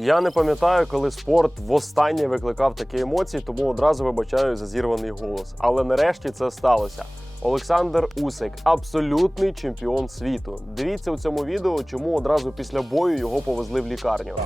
Я не пам'ятаю, коли спорт востаннє викликав такі емоції, тому одразу вибачаю за зірваний голос. Але нарешті це сталося. Олександр Усик абсолютний чемпіон світу. Дивіться у цьому відео, чому одразу після бою його повезли в лікарню.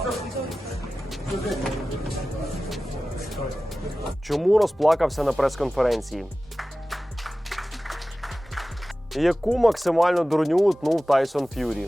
Чому розплакався на прес-конференції? Яку максимальну дурню утнув Тайсон Ф'юрі?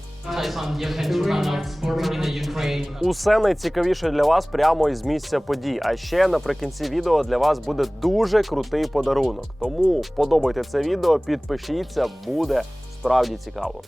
Усе найцікавіше для вас прямо із місця подій. А ще наприкінці відео для вас буде дуже крутий подарунок. Тому вподобайте це відео, підпишіться, буде справді цікаво.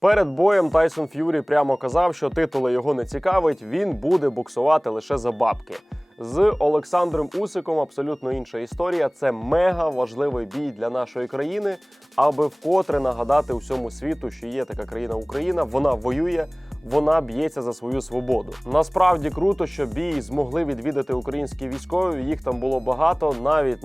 Перед боєм Тайсон Ф'юрі прямо казав, що титули його не цікавить, він буде боксувати лише за бабки. З Олександром Усиком абсолютно інша історія. Це мега важливий бій для нашої країни, аби вкотре нагадати усьому світу, що є така країна Україна. Вона воює, вона б'ється за свою свободу. Насправді круто, що бій змогли відвідати українські військові. Їх там було багато. Навіть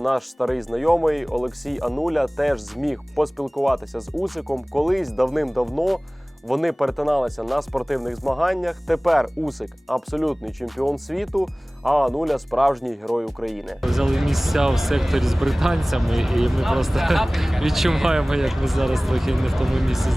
наш старий знайомий Олексій Ануля теж зміг поспілкуватися з Усиком колись давним-давно. Вони перетиналися на спортивних змаганнях. Тепер Усик абсолютний чемпіон світу, а Ануля справжній герой України. Взяли місця в секторі з британцями, і ми просто відчуваємо, як ми зараз трохи не в тому місці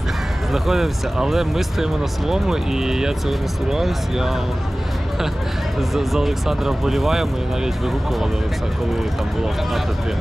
знаходимося. Але ми стоїмо на своєму, і я цього не соромлюсь. Я за, Олександра вболіваємо і навіть вигукували Олекса- коли там було в натовпі е,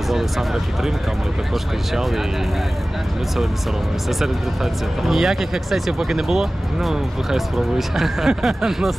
за Олександра підтримка. Ми також кричали, і ми цього не соромимося. Серед там Ніяких ексцесів поки не було. ну хай спробують. Ну.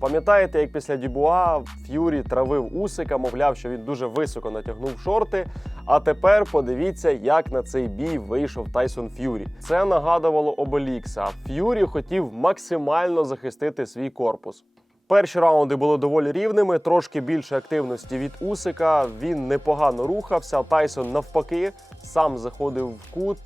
Пам'ятаєте, як після Дюбуа Ф'юрі травив Усика, мовляв, що він дуже високо натягнув шорти. А тепер подивіться, як на цей бій вийшов Тайсон Ф'юрі. Це нагадувало Обелікса. Ф'юрі хотів максимально захистити свій корпус. Перші раунди були доволі рівними, трошки більше активності від Усика. Він непогано рухався. Тайсон навпаки сам заходив в кут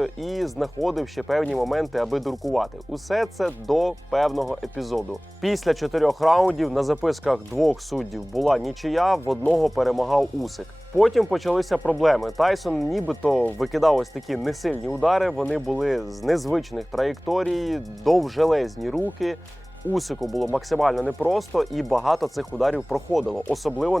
і знаходив ще певні моменти, аби дуркувати. Усе це до певного епізоду. Після чотирьох раундів на записках двох суддів була нічия, в одного перемагав Усик. Потім почалися проблеми. Тайсон нібито викидав ось такі несильні удари. Вони були з незвичних траєкторій, довжелезні руки. Усику було максимально непросто, і багато цих ударів проходило. Особливо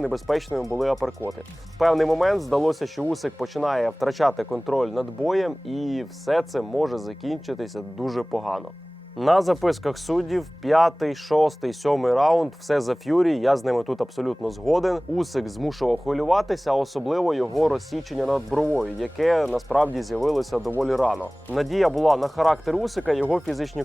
небезпечними були аперкоти. В певний момент здалося, що Усик починає втрачати контроль над боєм, і все це може закінчитися дуже погано. На записках суддів п'ятий, шостий, сьомий раунд. Все за ф'юрі. Я з ними тут абсолютно згоден. Усик змушував хвилюватися, особливо його розсічення над бровою, яке насправді з'явилося доволі рано. Надія була на характер Усика, його фізичні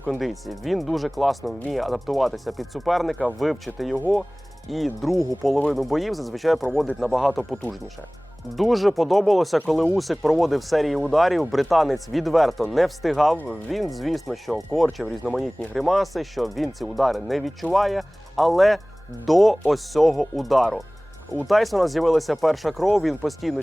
кондиції. Він дуже класно вміє адаптуватися під суперника, вивчити його. І другу половину боїв зазвичай проводить набагато потужніше. Дуже подобалося, коли Усик проводив серії ударів. Британець відверто не встигав. Він, звісно, що корчив різноманітні гримаси, що він ці удари не відчуває, але до ось цього удару. У Тайсона з'явилася перша кров, він постійно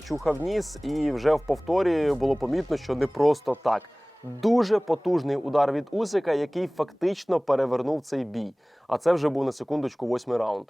чухав ніс, і вже в повторі було помітно, що не просто так. Дуже потужний удар від Усика, який фактично перевернув цей бій. А це вже був на секундочку восьмий раунд.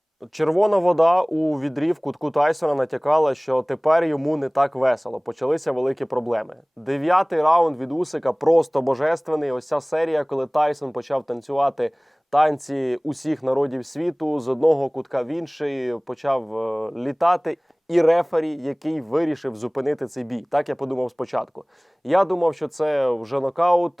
Червона вода у відрі в кутку Тайсона натякала, що тепер йому не так весело. Почалися великі проблеми. Дев'ятий раунд від Усика просто божественний. Ось ця серія, коли Тайсон почав танцювати танці усіх народів світу з одного кутка в інший, почав е, літати. І рефері, який вирішив зупинити цей бій. Так я подумав спочатку. Я думав, що це вже нокаут.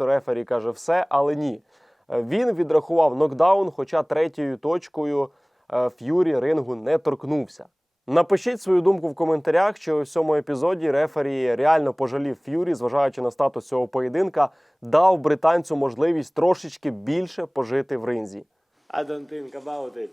Рефері каже все, але ні. Е, Він відрахував нокдаун, хоча третьою точкою Ф'юрі рингу не торкнувся. Напишіть свою думку в коментарях, чи у цьому епізоді рефері реально пожалів Ф'юрі, зважаючи на статус цього поєдинка, дав британцю можливість трошечки більше пожити в ринзі. I don't think about it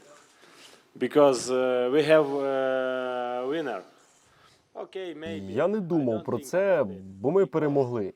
because uh, we have uh, winner. Okay, maybe. Я не думав про це, бо ми перемогли.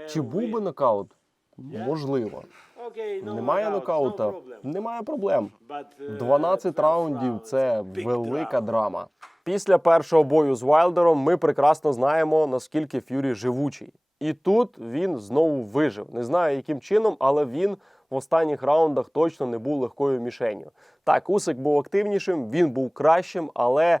Чи був би нокаут? Можливо. Okay, Немає нокаута, немає проблем. But, uh, 12 раундів це велика драма. Після першого бою з Вайлдером ми прекрасно знаємо, наскільки Ф'юрі живучий. І тут він знову вижив. Не знаю, яким чином, але він в останніх раундах точно не був легкою мішенью. Так, Усик був активнішим, він був кращим, але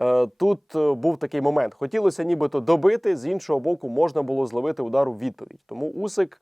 Е, Тут е, був такий момент. Хотілося нібито добити, з іншого боку, можна було зловити удар у відповідь. Тому Усик,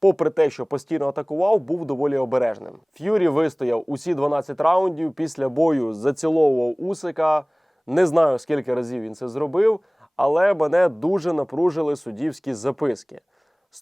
попри те, що постійно атакував, був доволі обережним. Ф'юрі вистояв усі 12 раундів. Після бою заціловував Усика. Не знаю, скільки разів він це зробив, але мене дуже напружили суддівські записки.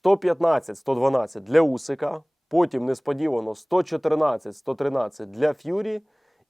115-112 для Усика, потім несподівано 114-113 для Ф'юрі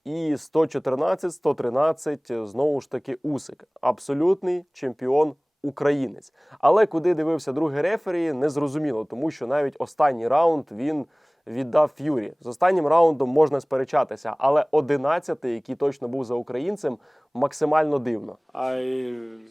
і 114-113 знову ж таки Усик. Абсолютний чемпіон українець. Але куди дивився другий рефері, не зрозуміло, тому що навіть останній раунд він віддав Ф'юрі. З останнім раундом можна сперечатися, але 11-й, який точно був за українцем, максимально дивно. I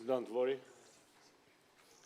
don't worry.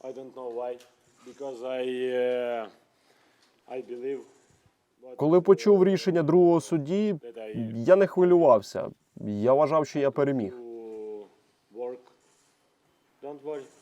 I don't know why. Because I, uh, I believe Коли почув рішення другого судді, я не хвилювався. Я вважав, що я переміг. Don't worry.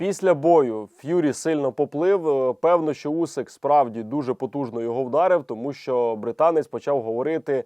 Після бою Ф'юрі сильно поплив. Е, Певно, що Усик справді дуже потужно його вдарив, тому що британець почав говорити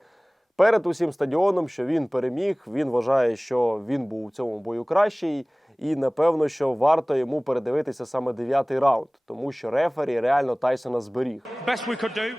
перед усім стадіоном, що він переміг. Він вважає, що він був у цьому бою кращий, і напевно, що варто йому передивитися саме дев'ятий раунд, тому що рефері реально Тайсона зберіг.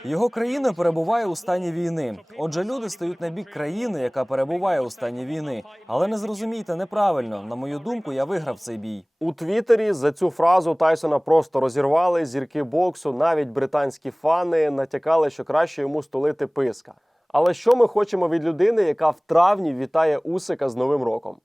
Його країна перебуває у стані війни. Отже, люди стають на бік країни, яка перебуває у стані війни. Але не зрозумійте неправильно. На мою думку, я виграв цей бій. У Твіттері за цю фразу Тайсона просто розірвали зірки боксу. Навіть британські фани натякали, що краще йому столити писка. Але що ми хочемо від людини, яка в травні вітає Усика з Новим роком?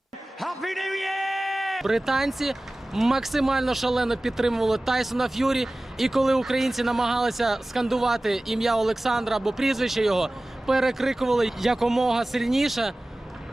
Британці максимально шалено підтримували Тайсона Ф'юрі. І коли українці намагалися скандувати ім'я Олександра або прізвище його, перекрикували якомога сильніше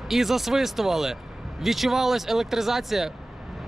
і засвистували. Відчувалась електризація.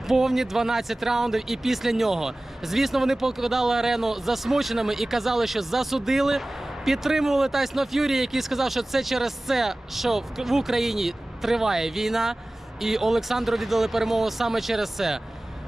Повні 12 раундів і після нього. Звісно, вони покидали арену засмученими і казали, що засудили. Підтримували Тайсона Ф'юрі, який сказав, що це через це, що в- Україні триває війна, і Олександру віддали перемогу саме через це.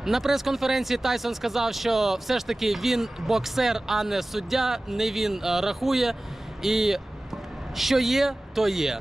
На прес-конференції Тайсон сказав, що все ж таки він боксер, а не суддя, не він е, рахує. І що є, то є.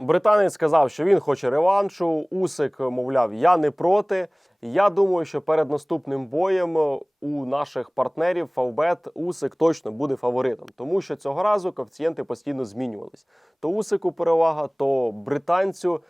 Британець сказав, що він хоче реваншу. Усик мовляв, я не проти. Я думаю, що перед наступним боєм е, у наших партнерів Фавбет Усик точно буде фаворитом, тому що цього разу коефіцієнти постійно змінювались. То Усику перевага, то британцю.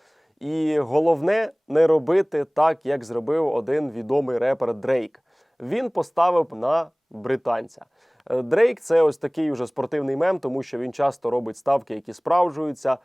І головне не робити так, як зробив один відомий репер Дрейк. Він поставив на британця. Е, Дрейк це ось такий уже спортивний мем, тому що він часто робить ставки, які справджуються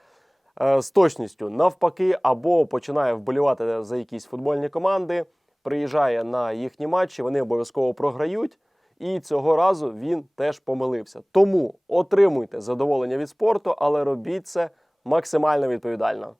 з точністю навпаки, або починає вболівати за якісь футбольні команди, приїжджає на їхні матчі, вони обов'язково програють. І цього разу він теж помилився. Тому отримуйте задоволення від спорту, але робіть це максимально відповідально.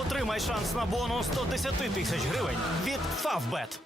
Отримай шанс на бонус 110 тисяч гривень від Favbet.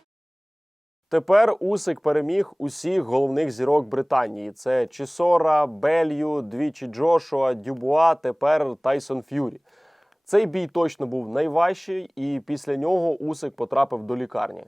Тепер Усик переміг усіх головних зірок Британії: це Чісора, Белью, двічі Джошуа, Дюбуа, тепер Тайсон Ф'юрі. Цей бій точно був найважчий, і після нього Усик потрапив до лікарні.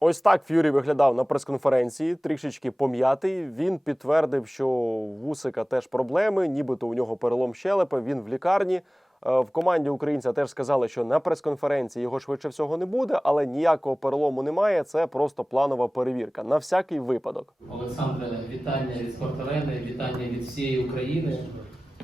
Ось так Ф'юрі виглядав на прес-конференції, трішечки пом'ятий. Він підтвердив, що в Усика теж проблеми, нібито у нього перелом щелепи, він в лікарні. Е, В команді українця теж сказали, що на прес-конференції його швидше всього не буде, але ніякого перелому немає. Це просто планова перевірка на всякий випадок. Олександре, вітання від спорт-арени, вітання від всієї України.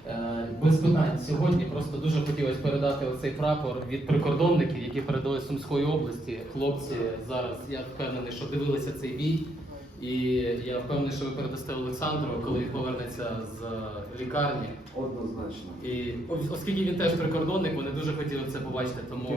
Е, Без питань сьогодні просто дуже хотілося передати оцей прапор від прикордонників, які передали Сумської області. Хлопці зараз я впевнений, що дивилися цей бій. І я впевнений, що ви передасте Олександру, коли він повернеться з лікарні. Однозначно. І ос- оскільки він теж прикордонник, вони дуже хотіли це побачити. Тому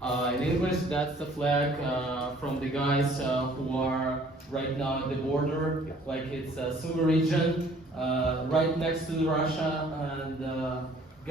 Uh, in English, that's the flag uh, from the guys uh, who are right now at the border, like it's a Sumy region, uh, right next to Russia. And uh,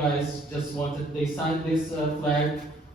guys just wanted, they signed this uh, flag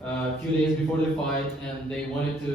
uh, a few days before the fight, and they wanted to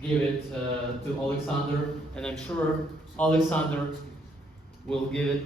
give it uh, to Alexander. And I'm sure Alexander will give it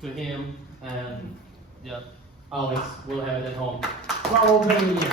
to him, and yeah, Alex will have it at home. Слава Україні!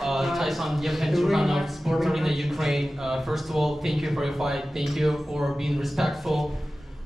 Uh, Tyson Yevhen Sport Arena, Ukraine. Uh, first of all, thank you for your fight. Thank you for being respectful.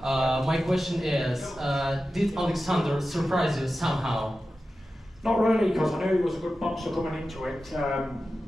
Uh, my question is, uh, did Alexander surprise you somehow? Not really, because I knew he was a good boxer coming into it. Um,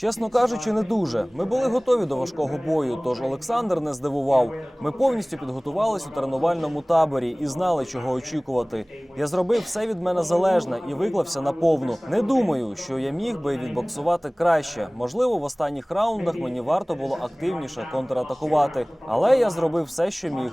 Чесно кажучи, не дуже. Ми були готові до важкого бою, тож Олександр не здивував. Ми повністю підготувались у тренувальному таборі і знали, чого очікувати. Я зробив все від мене залежне і виклався на повну. Не думаю, що я міг би відбоксувати краще. Можливо, в останніх раундах мені варто було активніше контратакувати, але я зробив все, що міг.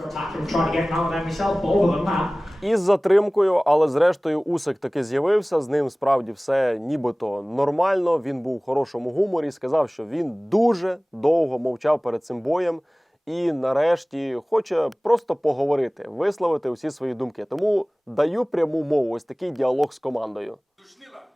Із затримкою, але зрештою Усик таки з'явився. З ним справді все нібито нормально. Він був в хорошому гуморі. Сказав, що він дуже довго мовчав перед цим боєм. І нарешті хоче просто поговорити, висловити усі свої думки. Тому даю пряму мову. Ось такий діалог з командою.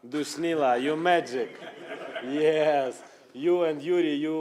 Dushnila, you magic. Yes, you and Yuri, you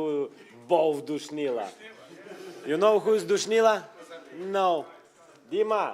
both Dushnila. You know who is Dushnila? No. Dima.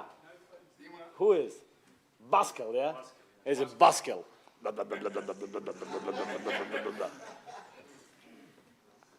Who is? Baskel, yeah? Is it Baskel?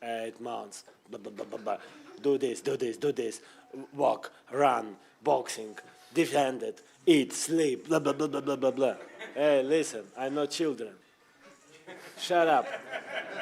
Eight months. Blah, blah, blah, blah, blah. Do this, do this, do this. Walk, run, boxing, defend it, eat, sleep, blah, blah, blah, blah, blah, blah, blah. Hey, listen, I'm not children. Shut up.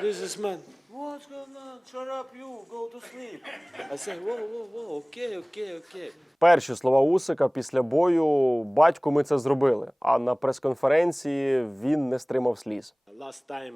This is man. What's going on? Shut up, you. Go to sleep. I say, whoa, whoa, whoa. Okay, okay, okay. Перші слова Усика після бою батьку ми це зробили. А на прес-конференції він не стримав сліз. Last time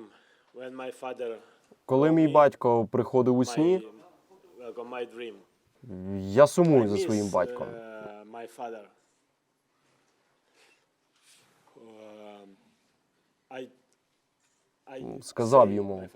when my father Коли мій батько приходив у сні, uh, я сумую за своїм батьком. Uh. Um, Сказав йому,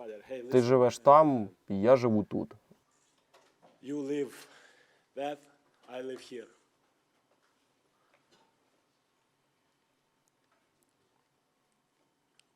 Ти живеш там, я живу тут.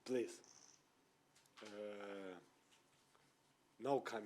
Please. Uh, no coming for me.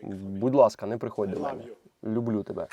Будь ласка, не приходь до мене. Люблю тебе.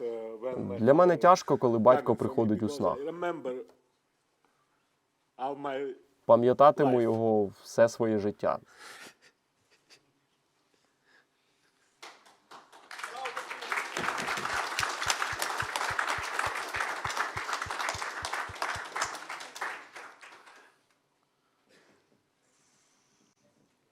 Uh, Для мене тяжко, коли батько приходить у снах. Пам'ятатиму його все своє життя.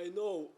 I know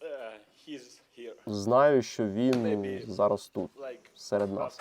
uh, he's here. Знаю, що він зараз тут, серед нас.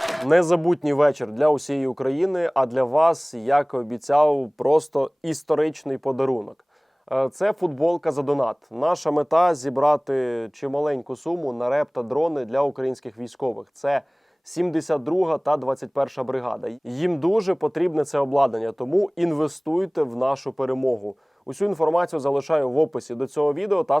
Незабутній вечір для усієї України, а для вас, як і обіцяв, просто історичний подарунок. Е, Це футболка за донат. Наша мета зібрати чималеньку суму на реп та дрони для українських військових. Це 72 та 21 бригада. Їм дуже потрібне це обладнання, тому інвестуйте в нашу перемогу. Усю інформацію залишаю в описі до цього відео та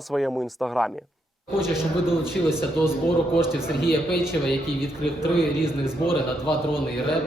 своєму інстаграмі. Хочу, щоб ви долучилися до збору коштів Сергія Печева, який відкрив три різних збори на два дрони і реп.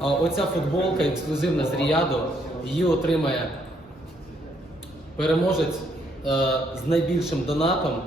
А Оця футболка ексклюзивна з Ріаду. Її отримає переможець е, з найбільшим донатом.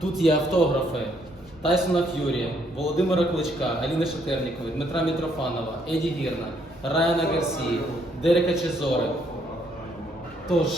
Тут є автографи Тайсона Ф'юрі, Володимира Кличка, Аліни Шатернікової, Дмитра Мітрофанова, Еді Гірна, Райана Гарсі, Дерека Чезори. Тож,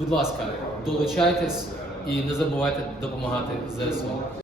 будь ласка, долучайтесь і не забувайте допомагати ЗСУ.